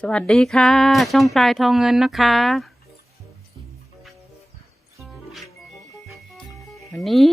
สวัสดีค่ะ ช่องปลายทองเงินนะคะ วันนี้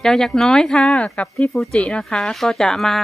เจ้ายักษ์น้อยค่ะ กับพี่ฟูจินะคะ ก็จะมา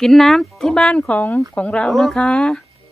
กินน้ำที่บ้านของของเรานะคะ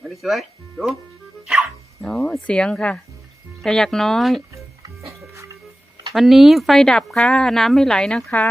อันนี้สวยดูโอ้เสียงค่ะเจ้ายักษ์น้อย วันนี้ไฟดับค่ะ น้ำไม่ไหลนะคะ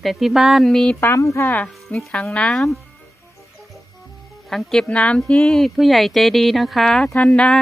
แต่ที่บ้านมีปั๊มค่ะ มีถังน้ำ ถังเก็บน้ำที่ผู้ใหญ่ใจดีนะคะ ท่านได้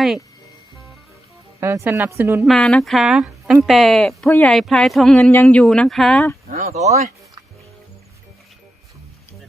เอ่อสนับสนุนมานะคะ ตั้งแต่ผู้ใหญ่พลายทองเงินยังอยู่นะคะอ้าวถอย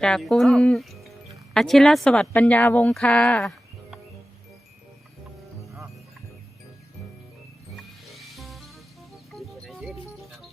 จากคุณอาชิรสวัสดิ์ปัญญาวงศ์ค่ะ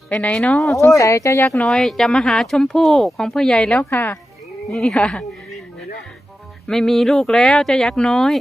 ไปไหนเนาะสงสัยเจ้ายักษ์น้อยจะมาหาชมพู่ของพ่อใหญ่แล้วค่ะ นี่ค่ะ ไม่มีลูกแล้วเจ้ายักษ์น้อย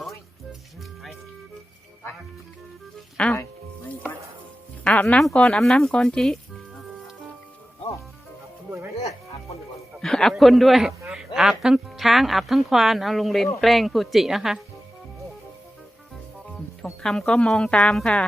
น้อยไปไปอ้าวไปไปอาบน้ำก่อนอาบน้ำก่อนจิอ๋ออาบคนด้วยไหมอาบคนด้วยอาบคนด้วย อาบทั้งช้างอาบทั้งควาน เอาลงเลนแกล้งฟูจินะคะทองคำก็มองตามค่ะ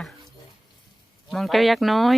มองเจ้ายักษ์น้อย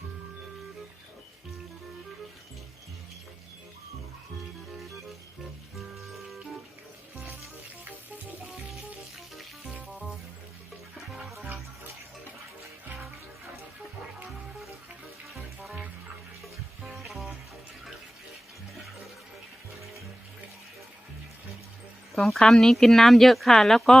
องคำนี้กินน้ำเยอะค่ะ แล้วก็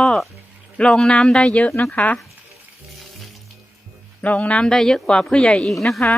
ลองน้ำได้เยอะนะคะ ลองน้ำได้เยอะกว่าผู้ใหญ่อีกนะคะ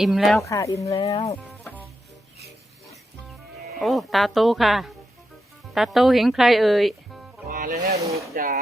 อิ่มแล้วค่ะ อิ่มแล้ว โอ้ ตาโตค่ะ ตาโตเห็นใครเอ่ย มาเลยฮะลูกจ๋า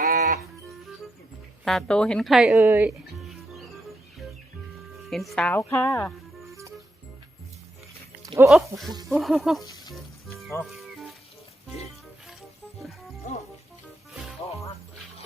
ตาโตเห็นใครเอ่ย เห็นสาวค่ะ โอ้โอ้โอ้โอ้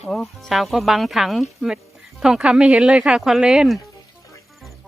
โอ้สาวก็บังถังไม่ทองคำไม่เห็นเลยค่ะคอนเลน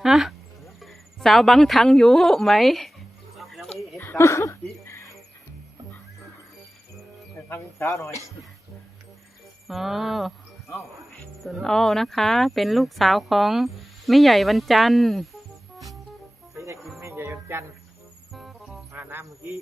ฮะ สาวบังถังอยู่ไหมยังไม่เห็นสาวทำสาวหน่อยอ๋อเอ้าต้นอ้อนะคะ เป็นลูกสาวของไม่ใหญ่วันจันทร์ไม่ได้กินแม่ใหญ่จันมาน้ำเมื่อกี้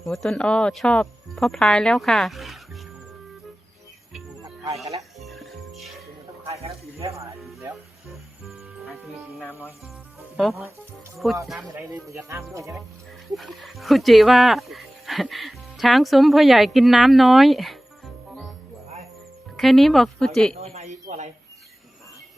โหต้นอ้อชอบพ่อพลายแล้วค่ะ ทักทายกันแล้วทักทายกันแล้วอิ่มแล้วอะอิ่มแล้วน้ำกินกินน้ำน้อยโอ้พูดน้ำอะไรเลยประหยัดน้ำด้วยใช่ไหมฟูจิว่า ช้างซุ้มพ่อใหญ่กินน้ำน้อย แค่นี้บอกฟูจิน้อยมาอีกว่าอะไร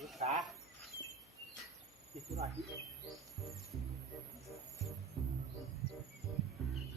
ศึกษาศึกษา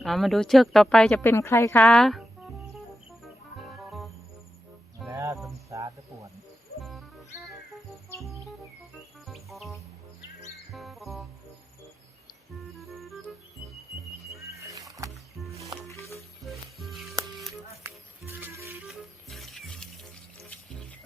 เอามาดูเชือกต่อไปจะเป็นใครคะ แล้วศึกษาจะปวด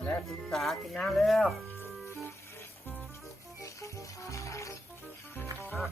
แล้วศึกษากินน้ำแล้วอะ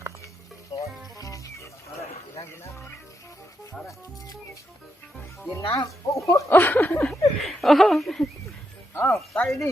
เอาเลยกินน้ำเอาเลย กินน้ำโอ้โหโอ้เอาใส่ดิ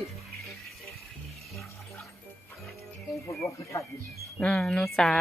เฮ้ยผมว่าไม่ขาดกินอ่าหนุสา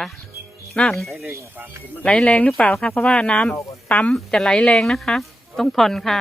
นั่นใช้เลยไงปาล์มกินมันไหลแรงหรือเปล่าคะเพราะว่าน้ำปั๊มจะไหลแรงนะคะ ต้องผ่อนค่ะ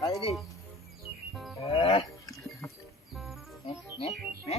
ใส่ดิเออเนะเนะ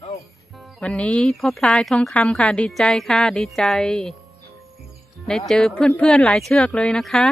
เอาวันนี้พ่อพลายทองคำค่ะดีใจค่ะดีใจ ได้เจอเพื่อนๆหลายเชือกเลยนะคะ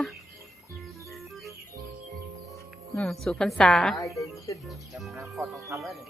อืมสุพรรษาตายใจขึ้นจะมาขอทองคำแล้วนี่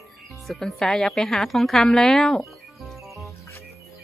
สุพรรษาอยากไปหาทองคำแล้ว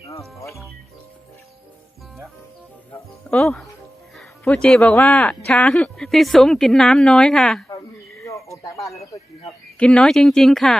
อ้าวขอเดี๋ยวเดี๋ยวโอ้ฟูจิบอกว่าช้างที่ซุ้มกินน้ำน้อยค่ะถ้ามีโยกออกจากบ้านแล้วก็ค่อยกินครับกินน้อยจริง ๆ ค่ะ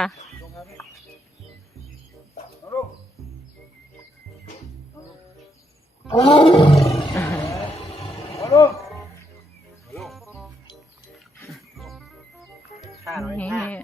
นี่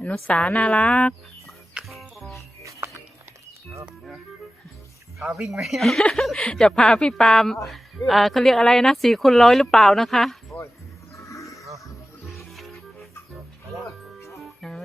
นุสาน่ารักพาวิ่งไหมจะพาพี่ปาล์มเขาเรียกอะไรนะสี่คูณร้อยหรือเปล่านะคะ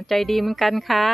ใจดีเหมือนกันค่ะ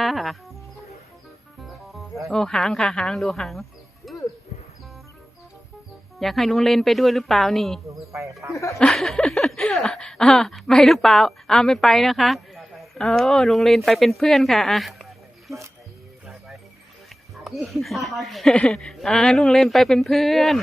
โอ้หางค่ะหางดูหาง อยากให้ลุงเลนไปด้วยหรือเปล่านี่เออไม่ไปอะครับอ่าไปหรือเปล่าอ้าวไม่ไปนะคะเออลุงเลนไปเป็นเพื่อนค่ะอะอ่าลุงเลนไปเป็นเพื่อน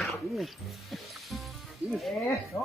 เอ๊ะเน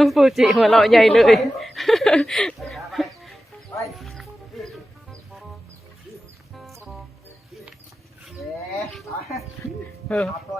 าะฟูจิหัวเราะใหญ่เลย เออเอาตัว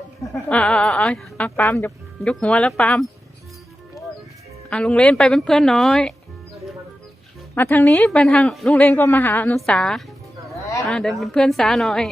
อ่าอ่าอ่าอ่าปาล์มจะยกหัวแล้วปาล์มอ่าลุงเลนไปเป็นเพื่อนน้อย มาทางนี้ไปทางลุงเลนก็มาหาอนุสาอ่าเดินเป็นเพื่อนสาหน่อย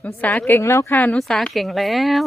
หนุสาเก่งแล้วค่ะหนุสาเก่งแล้ว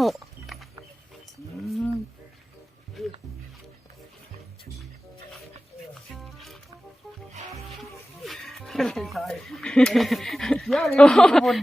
เยอะเลยคน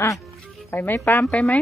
อะไปไหมปามไปไหม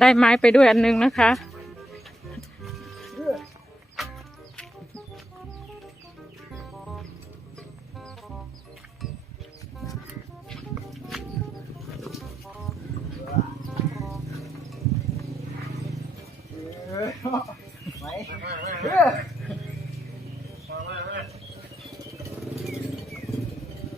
ได้ไม้ไปด้วยอันหนึงนะคะ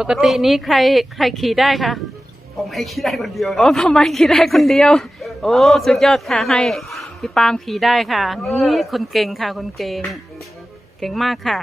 ปกตินี้ใครใครขี่ได้คะผมให้คิดได้คนเดียวคโอ้รับพ่อไม้ขี่ได้คนเดียว โอ้สุดยอดค่ะให้พี่ปาล์มขี่ได้ค่ะ นี่คนเก่งค่ะ คนเก่ง เก่งมากค่ะ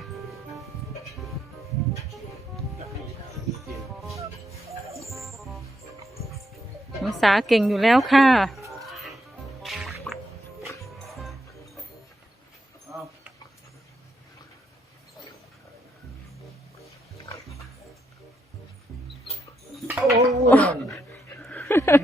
นุสาเก่งอยู่แล้วค่ะ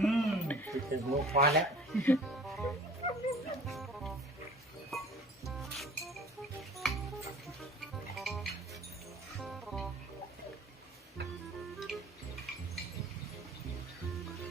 อืมติดถึงหัวควานแล้ว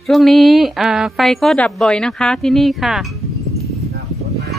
ช่วงนี้อ่าไฟก็ดับบ่อยนะคะที่นี่ค่ะ ครับฝนมา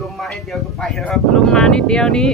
ลมมาให้เดียวก็ไปแล้วครับลงมานิดเดียวนี้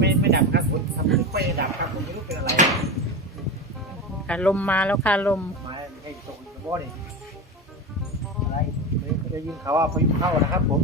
ไม่ไม่ดับครับฝนทำให้ไฟดับครับผมไม่รู้เป็นอะไรค่ะลมมาแล้วค่ะลม มาให้ตกกระโบนี่อะไรเฮ้ยเขาจะยิงเขาว่าพายุเข้านะครับผม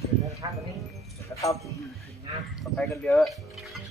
เดี๋ยวเดินข้างตรงนี้แล้วก็งานต่อไปกันเยอะ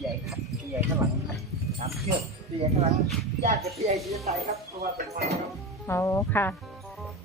ใหญ่ครับใหญ่ข้างหลังครับสามเชือกใหญ่ข้างหลังยากจะใหญ่ที่ใส่ครับเพราะว่าเป็นวันครับอ๋อค่ะ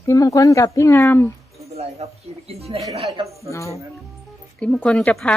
พี่มงคลกับพี่งามไม่เป็นไรครับขี่ไปกินที่ไหนก็ได้ครับอ๋อเช่นนั้นพี่มงคลจะพา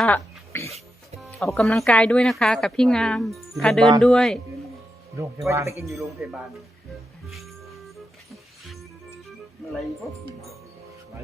ออกกำลังกายด้วยนะคะ กับพี่งามพาเดินด้วยเโรงพยาว่าบาลจะไปกินอยู่โรงพยาบาลเมื่อไหรพวกกินไหน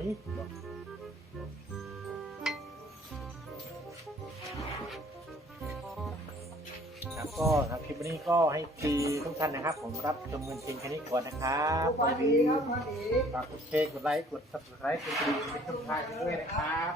ครับก็ครับคลิปนี้ก็ให้ทีทุกท่านนะครับ ผมรับชมเงินจริงแค่นี้ก่อนนะครับพอดีครับพอดีฝากกดแชร์กดไลค์กด subscribe กดกระดิ่งเป็นช่องทางด้วยนะครับ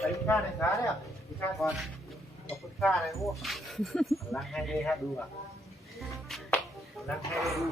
ใส่ค่าในอยขาเนี่ยดูค่าก่อนขอบคุณค่านะพวกล้างให้เลยครับดูอะ ล้างให้ดู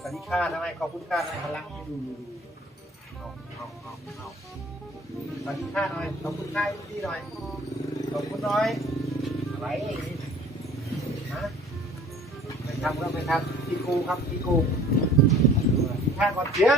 สวัสดีค่าทำไมขอบคุณค่าทำไมล้างให้ดูดูดูเอาเอาเอาเอาสวัสดีค่าหน่อยขอบคุณค่าอีกทีหน่อยขอบคุณน้อยอะไรฮะไม่ทำก็ไม่ทำที่กูครับที่กูข้างก่อนเสียง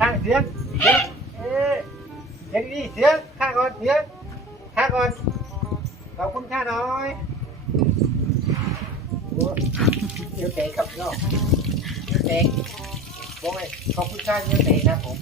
ข้างเสียงเสียงเอ๊ะเสียงดีเสียงข้างก่อนเสียงข้างก่อนขอบคุณข้าน้อย เดี๋ยวเตะครับเนาะเดี๋ยวเตะบอกไงขอบคุณข้าเดี๋ยวเตะครับผม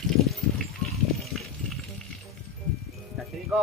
แต่ทีนี้ก็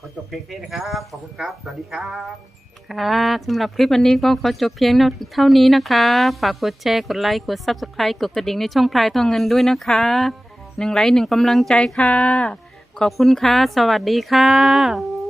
ขอจบเพลงนี้นะครับ ขอบคุณครับ สวัสดีครับ ค่ะสำหรับคลิปวันนี้ก็ขอจบเพียงเท่านี้นะคะ ฝากกดแชร์ กดไลค์ กด Subscribe กดกระดิ่งในช่องพลายทองเงินด้วยนะคะหนึ่งไลค์หนึ่งกำลังใจค่ะ ขอบคุณค่ะ สวัสดีค่ะ